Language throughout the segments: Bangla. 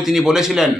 সময় তিনি বলেছিলেন,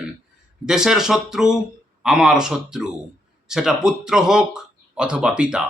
দেশের শত্রু আমার শত্রু, সেটা পুত্র হোক অথবা পিতা।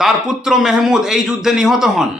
তার পুত্র মেহমুদ এই যুদ্ধে নিহত হন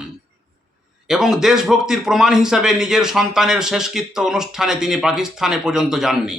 এবং দেশভক্তির প্রমাণ হিসাবে নিজের সন্তানের শেষকৃত্য অনুষ্ঠানে তিনি পাকিস্তানে পর্যন্ত যাননি।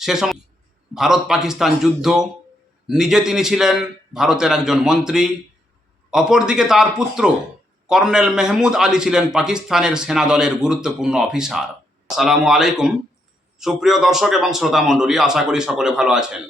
সে সময় ভারত পাকিস্তান যুদ্ধ, নিজে তিনি ছিলেন ভারতের একজন মন্ত্রী, অপরদিকে তার পুত্র কর্নেল মেহমুদ আলী ছিলেন পাকিস্তানের সেনাদলের গুরুত্বপূর্ণ অফিসার। আসসালামু আলাইকুম। সুপ্রিয় দর্শক এবং শ্রোতা মণ্ডলী, আশা করি সকলে ভালো আছেন।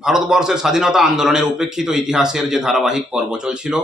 ভারতবর্ষের স্বাধীনতা আন্দোলনের উপেক্ষিত ইতিহাসের যে ধারাবাহিক পর্ব চলছিল,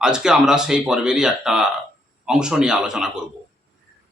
আজকে আমরা সেই পর্বেরই একটা অংশ নিয়ে আলোচনা করব।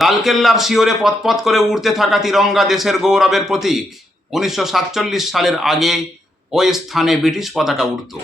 লালকেল্লার শিওরে পথপথ করে উড়তে থাকা তিরঙ্গা দেশের গৌরবের প্রতীক, উনিশশো সাতচল্লিশ সালের আগে ওই স্থানে ব্রিটিশ পতাকা উড়ত।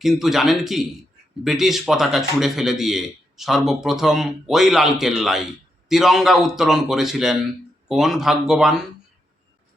কিন্তু জানেন কি? ব্রিটিশ পতাকা ছুঁড়ে ফেলে দিয়ে সর্বপ্রথম ওই লালকেল্লায় তিরঙ্গা উত্তোলন করেছিলেন কোন ভাগ্যবান?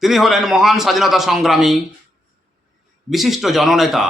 তিনি হলেন মহান স্বাধীনতা সংগ্রামী, বিশিষ্ট জননেতা,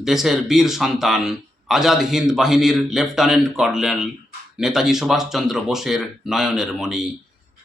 দেশের বীর সন্তান, আজাদ হিন্দ বাহিনীর লেফটেন্যান্ট কর্নেল নেতাজি সুভাষচন্দ্র বোসের নয়নের মণি,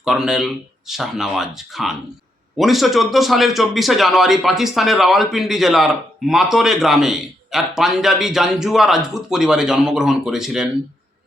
কর্নেল শাহনওয়াজ খান। উনিশশো চোদ্দ সালের চব্বিশে জানুয়ারি পাকিস্তানের রাওয়ালপিন্ডি জেলার মাতরে গ্রামে এক পাঞ্জাবি জাঞ্জুয়া রাজপুত পরিবারে জন্মগ্রহণ করেছিলেন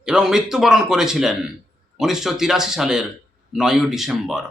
এবং মৃত্যুবরণ করেছিলেন উনিশশো তিরাশি সালের নয়ই ডিসেম্বর।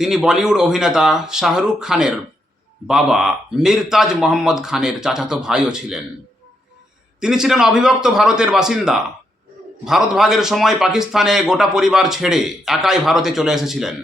তিনি বলিউড অভিনেতা শাহরুখ খানের বাবা মিরতাজ মোহাম্মদ খানের চাচাতো ভাইও ছিলেন। তিনি ছিলেন অবিভক্ত ভারতের বাসিন্দা। ভারত ভাগের সময় পাকিস্তানে গোটা পরিবার ছেড়ে একাই ভারতে চলে এসেছিলেন,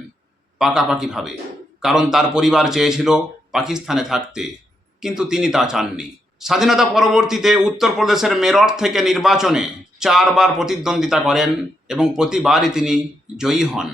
পাকাপাকিভাবে। কারণ তার পরিবার চেয়েছিল পাকিস্তানে থাকতে, কিন্তু তিনি তা চাননি। স্বাধীনতা পরবর্তীতে উত্তরপ্রদেশের মেরঠ থেকে নির্বাচনে চারবার প্রতিদ্বন্দ্বিতা করেন এবং প্রতিবারই তিনি জয়ী হন।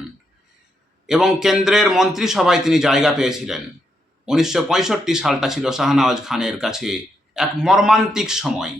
এবং কেন্দ্রের মন্ত্রিসভায় তিনি জায়গা পেয়েছিলেন। উনিশশো পঁয়ষট্টি সালটা ছিল শাহনওয়াজ খানের কাছে এক মর্মান্তিক সময়।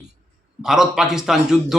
ভারত পাকিস্তান যুদ্ধ,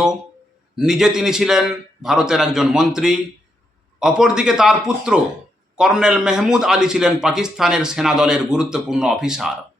নিজে তিনি ছিলেন ভারতের একজন মন্ত্রী, অপরদিকে তার পুত্র কর্নেল মেহমুদ আলী ছিলেন পাকিস্তানের সেনাদলের গুরুত্বপূর্ণ অফিসার।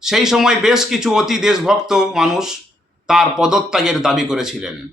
সেই সময় বেশ কিছু অতি দেশভক্ত মানুষ তার পদত্যাগের দাবি করেছিলেন।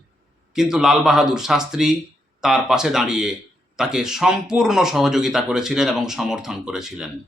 কিন্তু লাল বাহাদুর শাস্ত্রী তার পাশে দাঁড়িয়ে তাকে সম্পূর্ণ সহযোগিতা করেছিলেন এবং সমর্থন করেছিলেন।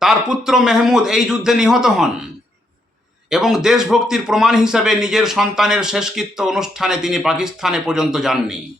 তার পুত্র মেহমুদ এই যুদ্ধে নিহত হন এবং দেশভক্তির প্রমাণ হিসাবে নিজের সন্তানের শেষকৃত্য অনুষ্ঠানে তিনি পাকিস্তানে পর্যন্ত যাননি।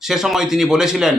সে সময় তিনি বলেছিলেন,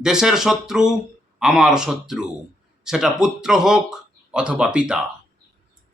দেশের শত্রু আমার শত্রু, সেটা পুত্র হোক অথবা পিতা।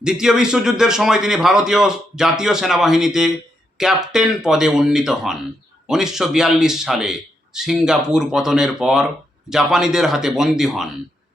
দ্বিতীয় বিশ্বযুদ্ধের সময় তিনি ভারতীয় জাতীয় সেনাবাহিনীতে ক্যাপ্টেন পদে উন্নীত হন। উনিশশো বিয়াল্লিশ সালে সিঙ্গাপুর পতনের পর জাপানিদের হাতে বন্দী হন।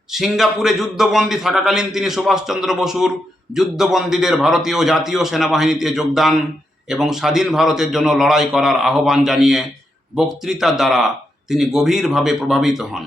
সিঙ্গাপুরে যুদ্ধবন্দী থাকাকালীন তিনি সুভাষচন্দ্র বসুর যুদ্ধবন্দীদের ভারতীয় জাতীয় সেনাবাহিনীতে যোগদান এবং স্বাধীন ভারতের জন্য লড়াই করার আহ্বান জানিয়ে বক্তৃতার দ্বারা তিনি গভীরভাবে প্রভাবিত হন।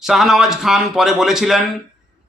শাহনওয়াজ খান পরে বলেছিলেন,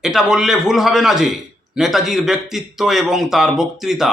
এটা বললে ভুল হবে না যে নেতাজির ব্যক্তিত্ব এবং তার বক্তৃতা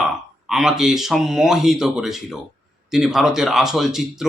আমাকে সম্মোহিত করেছিল। তিনি ভারতের আসল চিত্র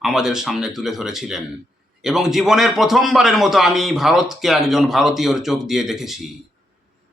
আমাদের সামনে তুলে ধরেছিলেন। এবং জীবনের প্রথমবারের মতো আমি ভারতকে একজন ভারতীয়র চোখ দিয়ে দেখেছি।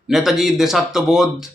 নেতাজির দেশাত্মবোধ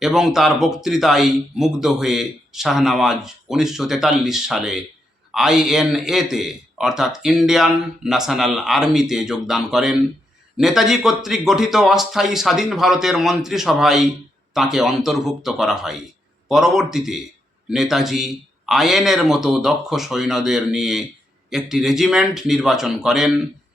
এবং তার বক্তৃতায় মুগ্ধ হয়ে শাহনওয়াজ উনিশশো তেতাল্লিশ সালে আইএনএতে, অর্থাৎ ইন্ডিয়ান ন্যাশনাল আর্মিতে যোগদান করেন। নেতাজি কর্তৃক গঠিত অস্থায়ী স্বাধীন ভারতের মন্ত্রিসভায় তাকে অন্তর্ভুক্ত করা হয়। পরবর্তীতে নেতাজি আইএনের মতো দক্ষ সৈন্যদের নিয়ে একটি রেজিমেন্ট নির্বাচন করেন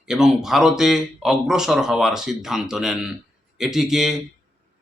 এবং ভারতে অগ্রসর হওয়ার সিদ্ধান্ত নেন। এটিকে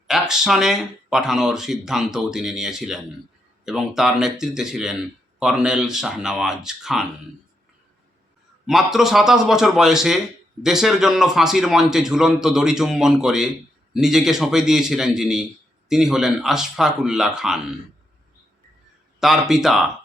অ্যাকশনে পাঠানোর সিদ্ধান্তও তিনি নিয়েছিলেন এবং তার নেতৃত্বে ছিলেন কর্নেল শাহনওয়াজ খান। মাত্র সাতাশ বছর বয়সে দেশের জন্য ফাঁসির মঞ্চে ঝুলন্ত দড়ি চুম্বন করে নিজেকে সঁপে দিয়েছিলেন যিনি, তিনি হলেন আশফাকুল্লাহ খান। তার পিতা।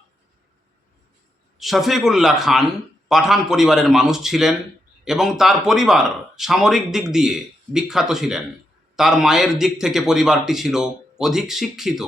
শফিকুল্লাহ খান পাঠান পরিবারের মানুষ ছিলেন এবং তার পরিবার সামরিক দিক দিয়ে বিখ্যাত ছিলেন। তার মায়ের দিক থেকে পরিবারটি ছিল অধিক শিক্ষিত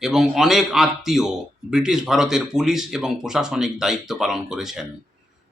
এবং অনেক আত্মীয় ব্রিটিশ ভারতের পুলিশ এবং প্রশাসনিক দায়িত্ব পালন করেছেন।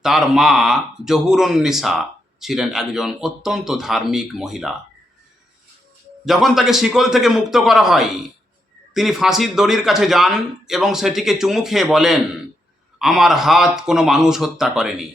তার মা জহুরুন্নিসা ছিলেন একজন অত্যন্ত ধার্মিক মহিলা। যখন তাকে শিকল থেকে মুক্ত করা হয় তিনি ফাঁসির দড়ির কাছে যান এবং সেটিকে চুমু খেয়ে বলেন, আমার হাত কোনো মানুষ হত্যা করেনি।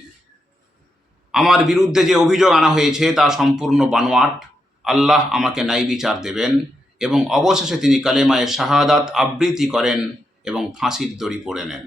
আমার বিরুদ্ধে যে অভিযোগ আনা হয়েছে তা সম্পূর্ণ বানোয়াট। আল্লাহ আমাকে ন্যায় বিচার দেবেন এবং অবশেষে তিনি কালেমায়ে শাহাদাত আবৃত্তি করেন এবং ফাঁসির দড়ি পড়ে নেন।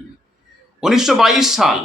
উনিশশো বাইশ সাল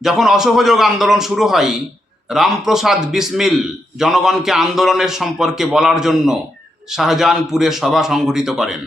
যখন অসহযোগ আন্দোলন শুরু হয়, রামপ্রসাদ বিসমিল জনগণকে আন্দোলনের সম্পর্কে বলার জন্য শাহজাহানপুরে সভা সংগঠিত করেন।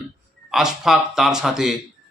আশফাক তার সাথে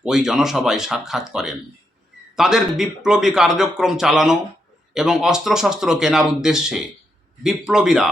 ওই জনসভায় সাক্ষাৎ করেন। তাদের বিপ্লবী কার্যক্রম চালানো এবং অস্ত্রশস্ত্র কেনার উদ্দেশ্যে বিপ্লবীরা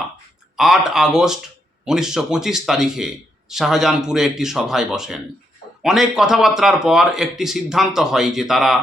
আট আগস্ট উনিশশো পঁচিশ তারিখে শাহজাহানপুরে একটি সভায় বসেন। অনেক কথাবার্তার পর একটি সিদ্ধান্ত হয় যে তারা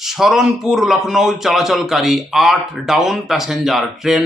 শরণপুর লখনৌ চলাচলকারী আট ডাউন প্যাসেঞ্জার ট্রেন,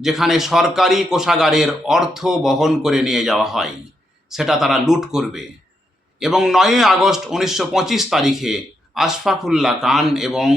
যেখানে সরকারি কোষাগারের অর্থ বহন করে নিয়ে যাওয়া হয়। সেটা তারা লুট করবে। এবং নয়ই আগস্ট উনিশশো পঁচিশ তারিখে আশফাকুল্লা খান এবং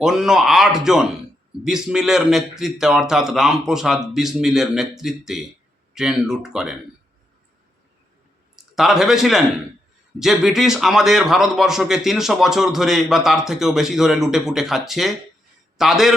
অন্য আটজন বিসমিলের নেতৃত্বে অর্থাৎ রামপ্রসাদ বিসমিলের নেতৃত্বে ট্রেন লুট করেন। তারা ভেবেছিলেন যে ব্রিটিশ আমাদের ভারতবর্ষকে তিনশো বছর ধরে বা তার থেকেও বেশি ধরে লুটে পুটে খাচ্ছে, তাদের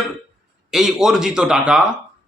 এই অর্জিত টাকা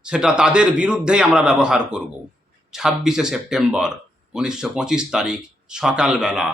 সেটা তাদের বিরুদ্ধেই আমরা ব্যবহার করব। ছাব্বিশে সেপ্টেম্বর উনিশশো পঁচিশ তারিখ সকালবেলা।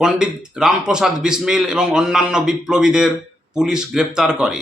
পণ্ডিত রামপ্রসাদ বিসমিল এবং অন্যান্য বিপ্লবীদের পুলিশ গ্রেপ্তার করে।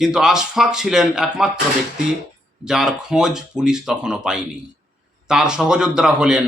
কিন্তু আশফাক ছিলেন একমাত্র ব্যক্তি, যার খোঁজ পুলিশ তখনও পায়নি। তার সহযোদ্ধারা হলেন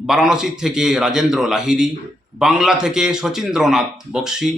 বারাণসী থেকে রাজেন্দ্র লাহিরি বাংলা থেকে শচীন্দ্রনাথ বক্সি,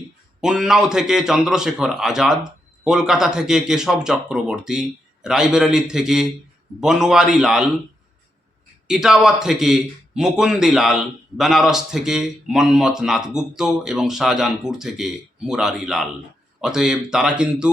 উন্নাও থেকে চন্দ্রশেখর আজাদ, কলকাতা থেকে কেশব চক্রবর্তী, রায়বেরেলি থেকে বনওয়ারি লাল ইটাওয়াত থেকে মুকুন্দিলাল, বেনারস থেকে মন্মথ নাথ গুপ্ত এবং শাহজাহানপুর থেকে মুরারি লাল অতএব তারা কিন্তু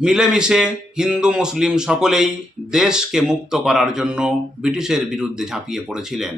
মিলেমিশে হিন্দু, মুসলিম সকলেই দেশকে মুক্ত করার জন্য ব্রিটিশের বিরুদ্ধে ঝাঁপিয়ে পড়েছিলেন।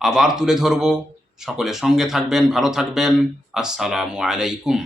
আবার তুলে ধরব। সকলে সঙ্গে থাকবেন, ভালো থাকবেন। আসসালামু আলাইকুম।